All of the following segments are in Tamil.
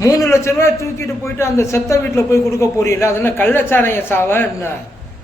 மூணு லட்ச ரூபாய் தூக்கிட்டு போயிட்டு அந்த செத்த வீட்டில் போய் கொடுக்க போறீங்கள அது என்ன கள்ளச்சாரைய சாவா என்ன?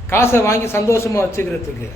காசை வாங்கி சந்தோஷமாக வச்சுக்கிறதுக்கு.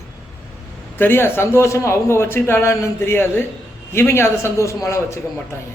தெரியா? சந்தோஷமாக அவங்க வச்சுக்கிட்டாளான்னு தெரியாது. இவங்க அதை சந்தோஷமாலாம் வச்சுக்க மாட்டாங்க.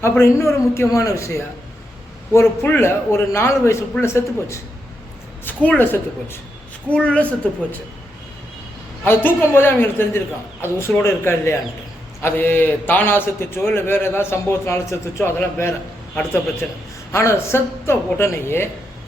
அப்புறம் இன்னொரு முக்கியமான விஷயம். ஒரு புள்ள ஒரு நாலு வயசு புள்ள செத்து போச்சு. ஸ்கூலில் செத்து போச்சு. ஸ்கூலில் செத்து போச்சு. அது தூக்கும் போதே அவங்களுக்கு தெரிஞ்சிருக்கான் அது உசுரோடு இருக்கா இல்லையான்ட்டு. அது தானாக செத்துச்சோ இல்லை வேறு ஏதாவது சம்பவத்தினால செத்துச்சோ அதெல்லாம் வேற. அடுத்த பிரச்சனை. ஆனால் செத்த உடனேயே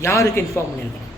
யாருக்கு இன்ஃபார்ம் பண்ணியிருக்கணும்?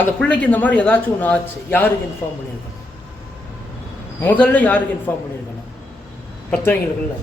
அந்த பிள்ளைக்கு இந்த மாதிரி ஏதாச்சும் ஒன்று ஆச்சு யாருக்கு இன்ஃபார்ம் பண்ணியிருக்கணும்? முதல்ல யாருக்கு இன்ஃபார்ம் பண்ணியிருக்கணும்? பத்தவங்களுக்குல்ல.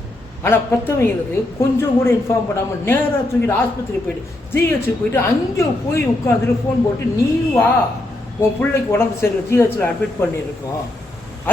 ஆனால் பத்தவங்களுக்கு கொஞ்சம் கூட இன்ஃபார்ம் பண்ணாமல் நேராக தூக்கிட்டு ஆஸ்பத்திரி போயிட்டு ஜிஹெச்சுக்கு போயிட்டு அங்கே போய் உட்காந்துட்டு ஃபோன் போட்டு நீ வா உன் பிள்ளைக்கு உடம்பு சரியில்லை ஜிஹெச்சில் அட்மிட் பண்ணியிருக்கோம்.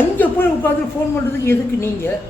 அங்கே போய் உட்காந்து ஃபோன் பண்ணுறதுக்கு எதுக்கு நீங்கள்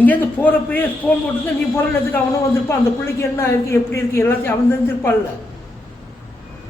இங்கேருந்து போகிறப்பயே ஃபோன் போட்டுருந்தா நீ போகிற நேரத்துக்கு அவனும் வந்திருப்பான். அந்த பிள்ளைக்கு என்ன இருக்குது எப்படி இருக்குது எல்லாத்தையும் அவன் தெரிஞ்சிருப்பான்ல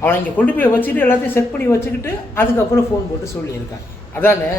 அவனை இங்கே கொண்டு போய் வச்சுட்டு எல்லாத்தையும் செட் பண்ணி வச்சுக்கிட்டு அதுக்கப்புறம் ஃபோன் போட்டு சொல்லியிருக்காங்க அதானே?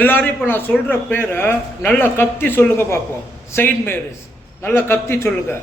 எல்லாரும் இப்போ நான் சொல்கிற பேரை நல்லா கத்தி சொல்லுங்க பார்ப்போம் செயின்ட் மேரிஸ் நல்லா கத்தி சொல்லுங்க.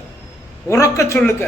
உறக்க சொல்லுங்க.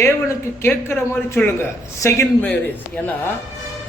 தேவனுக்கு கேட்குற மாதிரி சொல்லுங்க. செயின்ட் மேரிஸ் ஏன்னா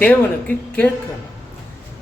தேவனுக்கு கேட்கணும்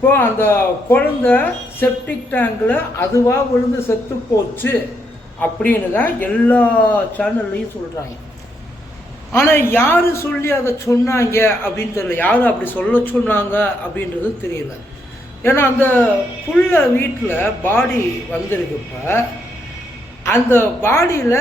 இப்போ அந்த குழந்தை செப்டிக் டேங்கில் அதுவாக விழுந்து செத்து போச்சு அப்படின்னு தான் எல்லா சேனல்லையும் சொல்கிறாங்க ஆனால் யார் சொல்லி அதை சொன்னாங்க அப்படின்னு தெரியல. யார் அப்படி சொல்ல சொன்னாங்க அப்படின்றது தெரியல. ஏன்னா அந்த புள்ள வீட்டில் பாடி வந்திருக்கப்ப அந்த பாடியில்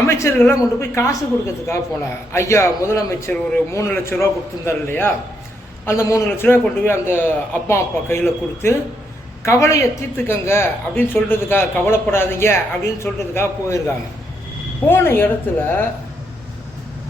அமைச்சர்கள்லாம் கொண்டு போய் காசு கொடுக்கறதுக்காக போனாங்க. ஐயா முதலமைச்சர் ஒரு மூணு லட்ச ரூபா கொடுத்துருந்தார் இல்லையா? அந்த மூணு லட்ச ரூபாய் கொண்டு போய் அந்த அப்பா அப்பா கையில் கொடுத்து கவலையை தீர்த்துக்கங்க அப்படின்னு சொல்கிறதுக்காக கவலைப்படாதீங்க அப்படின்னு சொல்கிறதுக்காக போயிருக்காங்க. போன இடத்துல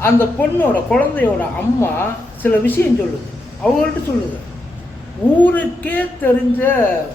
அந்த பொண்ணோட குழந்தையோட அம்மா சில விஷயம் சொல்லுது. அவங்கள்ட்ட சொல்லுது. ஊருக்கே தெரிஞ்ச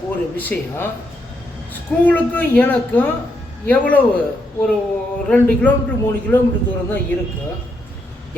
ஒரு விஷயம் ஸ்கூலுக்கும் எனக்கும் எவ்வளவு ஒரு ரெண்டு கிலோமீட்டர் மூணு கிலோமீட்டர் தூரம் தான் இருக்கும்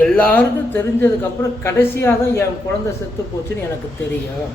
எல்லாருக்கும் தெரிஞ்சதுக்கப்புறம் கடைசியாக தான் என் குழந்தை செத்து போச்சுன்னு எனக்கு தெரியும்.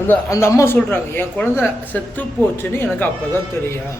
அந்த அந்த அம்மா சொல்கிறாங்க என் குழந்தை செத்து போச்சுன்னு எனக்கு அப்போ தான் தெரியும்.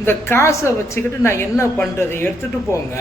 இந்த காசை வச்சுக்கிட்டு நான் என்ன பண்ணுறது எடுத்துகிட்டு போங்க.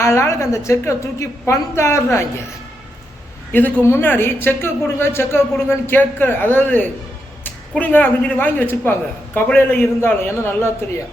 ஆளாளுக்கு அந்த செக்கை தூக்கி பந்தாடுறாங்க. இதுக்கு முன்னாடி செக்கை கொடுங்க செக்கை கொடுங்கன்னு கேட்க அதாவது கொடுங்க அப்படின்னு சொல்லி வாங்கி வச்சுப்பாங்க. கவலையில் இருந்தாலும் ஏன்னா நல்லா தெரியும்.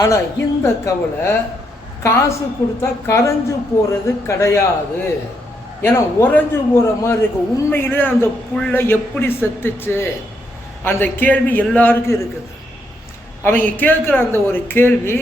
ஆனால் இந்த கவலை காசு கொடுத்தா கரைஞ்சு போகிறது கிடையாது. ஏன்னா உறைஞ்சு போகிற மாதிரி இருக்கு. உண்மையிலே அந்த புள்ள எப்படி செத்துச்சு? அந்த கேள்வி எல்லாருக்கும் இருக்குது. அவங்க கேட்குற அந்த ஒரு கேள்வி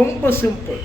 ரொம்ப சிம்பிள்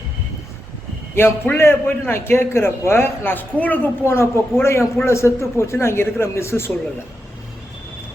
என் பிள்ளைய போயிட்டு நான் கேட்குறப்ப நான் ஸ்கூலுக்கு போனப்போ கூட என் பிள்ளை செத்து போச்சுன்னு அங்கே இருக்கிற மிஸ்ஸு சொல்லலை.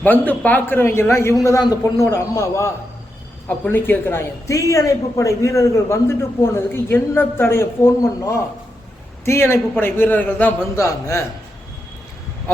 வந்து பார்க்குறவங்க எல்லாம் இவங்க தான் அந்த பொண்ணோட அம்மாவா? அப்படின்னு கேட்குறாங்க தீயணைப்பு படை வீரர்கள் வந்துட்டு போனதுக்கு என்ன தடைய ஃபோன் பண்ணோம் தீயணைப்பு படை வீரர்கள் தான் வந்தாங்க.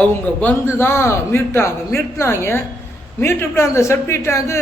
அவங்க வந்து தான் மீட்டாங்க. மீட்டினாங்க. மீட்டுவிட்டு அந்த செப்டி டேங்கு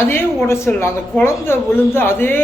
அதே உடச்சல் அந்த குழந்தை விழுந்து அதே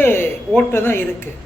ஓட்டை தான் இருக்குது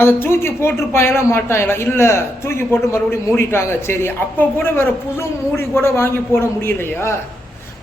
அதை தூக்கி போட்டிருப்பாங்களா மாட்டாங்களா? இல்லை தூக்கி போட்டு மறுபடியும் மூடிட்டாங்க. சரி அப்போ கூட வேறு புது மூடி கூட வாங்கி போட முடியலையா?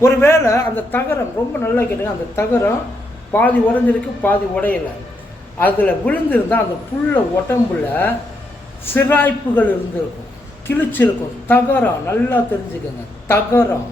ஒருவேளை அந்த தகரம் ரொம்ப நல்லா கேட்டுங்க அந்த தகரம் பாதி உடஞ்சிருக்கு பாதி உடையலை. அதில் விழுந்திருந்தால் அந்த புள்ள உடம்புல சிராய்ப்புகள் இருந்திருக்கும் கிழிச்சிருக்கும். தகரம் நல்லா தெரிஞ்சுக்கோங்க தகரம்.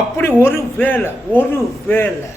அப்படி ஒரு வேலை ஒரு வேலை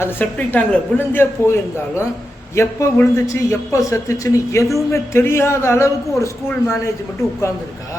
அது செப்டிக் டேங்கில் விழுந்தே போயிருந்தாலும் எப்போ விழுந்துச்சு எப்போ செத்துச்சுன்னு எதுவுமே தெரியாத அளவுக்கு ஒரு ஸ்கூல் மேனேஜ்மெண்ட்டு உட்கார்ந்துருக்கா?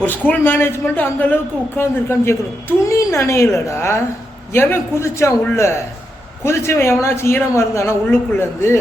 ஒரு ஸ்கூல் மேனேஜ்மெண்ட்டும் அந்த அளவுக்கு கேட்குறோம் துணி நனையலடா. எவன் குதிச்சான் உள்ள? குதிச்சவன் எவனாச்சும் ஈரமாக இருந்தானா உள்ளுக்குள்ளேருந்து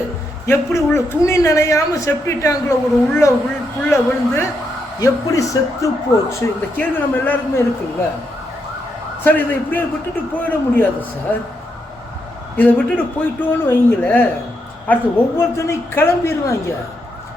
எப்படி உள்ள துணி நனையாமல் செப்டி டேங்கில் ஒரு உள்ள உள் உள்ள விழுந்து எப்படி செத்து போச்சு? இந்த கேள்வி நம்ம எல்லாருக்குமே இருக்குல்ல. சார் இதை இப்படியே விட்டுட்டு போயிட முடியாது சார். இதை விட்டுட்டு போயிட்டோன்னு வைங்கள. அடுத்து ஒவ்வொருத்தனையும் கிளம்பிடுவாங்க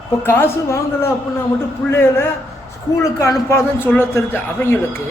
இப்போ காசு வாங்கலை அப்படின்னா மட்டும் பிள்ளைகளை ஸ்கூலுக்கு அனுப்பாதுன்னு சொல்ல தெரிஞ்ச அவங்களுக்கு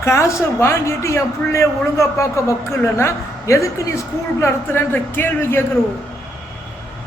காசை வாங்கிட்டு என் பிள்ளைய ஒழுங்காக பார்க்க வக்கு இல்லைன்னா எதுக்கு நீ ஸ்கூலுக்கு நடத்துகிறேன்ற கேள்வி கேட்குற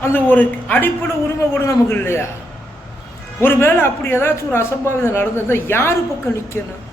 அந்த ஒரு அடிப்படை உரிமை கூட நமக்கு இல்லையா? ஒருவேளை அப்படி ஏதாச்சும் ஒரு அசம்பாவிதம் நடந்திருந்தால் யார் பக்கம் நிற்கணும்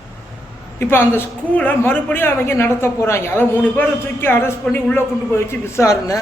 இப்போ அந்த ஸ்கூலை மறுபடியும் அவங்க நடத்த போகிறாங்க அதை மூணு பேரை தூக்கி அரெஸ்ட் பண்ணி உள்ளே கொண்டு போய் வச்சு விசாரணை.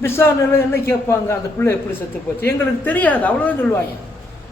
விசாரணையில் என்ன கேட்பாங்க? அந்த பிள்ளை எப்படி செத்து போச்சு? எங்களுக்கு தெரியாது. அவ்வளோதான் சொல்லுவாங்க.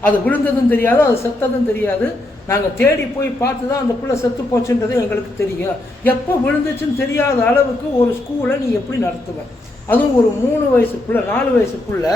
அது விழுந்ததும் தெரியாது அது செத்ததும் தெரியாது. நாங்கள் தேடி போய் பார்த்து தான் அந்த பிள்ளை செத்து போச்சுன்றது எங்களுக்கு தெரியும். எப்போ விழுந்துச்சுன்னு தெரியாத அளவுக்கு ஒரு ஸ்கூலை நீ எப்படி நடத்துவேன் அதுவும் ஒரு மூணு வயசு பிள்ளை நாலு வயசு பிள்ளை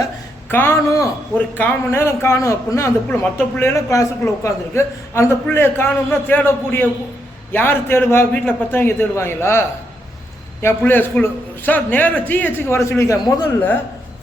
காணும். ஒரு காம நேரம் காணும் அப்படின்னா அந்த பிள்ளை மற்ற பிள்ளையெல்லாம் கிளாஸுக்குள்ளே உட்காந்துருக்கு அந்த பிள்ளைய காணும்னா தேடக்கூடிய யார் தேடுவா? வீட்டில் பத்தவங்க தேடுவாங்களா? என் பிள்ளைய ஸ்கூலு சார் நேராக ஜிஹெச்சுக்கு வர சொல்லியிருக்கேன் முதல்ல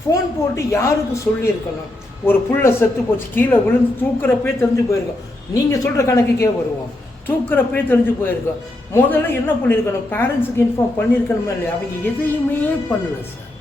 ஃபோன் போட்டு யாருக்கு சொல்லியிருக்கணும்? ஒரு புள்ள செத்து போச்சு கீழே விழுந்து தூக்குறப்பே தெரிஞ்சு போயிருக்கோம். நீங்கள் சொல்கிற கணக்குக்கே வருவோம். தூக்குறப்பே தெரிஞ்சு போயிருக்கோம். முதல்ல என்ன பண்ணியிருக்கணும் பேரண்ட்ஸுக்கு இன்ஃபார்ம் பண்ணியிருக்கணுமா இல்லையா? அவங்க எதையுமே பண்ணல சார்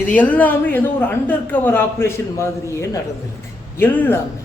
இது எல்லாமே ஏதோ ஒரு அண்டர் கவர் ஆப்ரேஷன் மாதிரியே நடந்திருக்கு. எல்லாமே.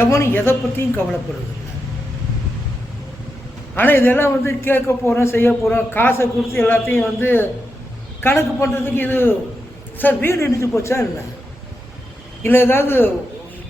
எவனும் எதை பற்றியும் கவலைப்படுறதில்லை. ஆனால் இதெல்லாம் வந்து கேட்க போகிறோம் செய்ய போகிறோம் காசை கொடுத்து எல்லாத்தையும் வந்து கணக்கு பண்ணுறதுக்கு இது சார் வீடு இடிஞ்சு போச்சா இல்லை? இல்லை ஏதாவது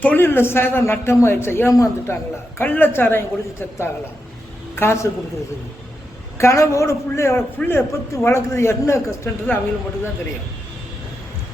தொழிலில் சேதம் நட்டமாயிடுச்சா? ஏமாந்துட்டாங்களா? கள்ளச்சாராயம் குடிச்சு செத்தாங்களா? காசு கொடுக்குறதுக்கு கனவோட பிள்ளைய பிள்ளைய பற்றி வளர்க்குறது என்ன கஷ்டன்றது அவங்களுக்கு மட்டும்தான் தெரியும்.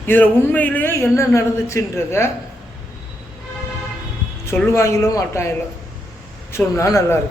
இதில் உண்மையிலேயே என்ன நடந்துச்சுன்றத சொல்லுவாங்களோ மாட்டாங்களோ சொன்னால் நல்லாயிருக்கும்